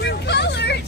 different color.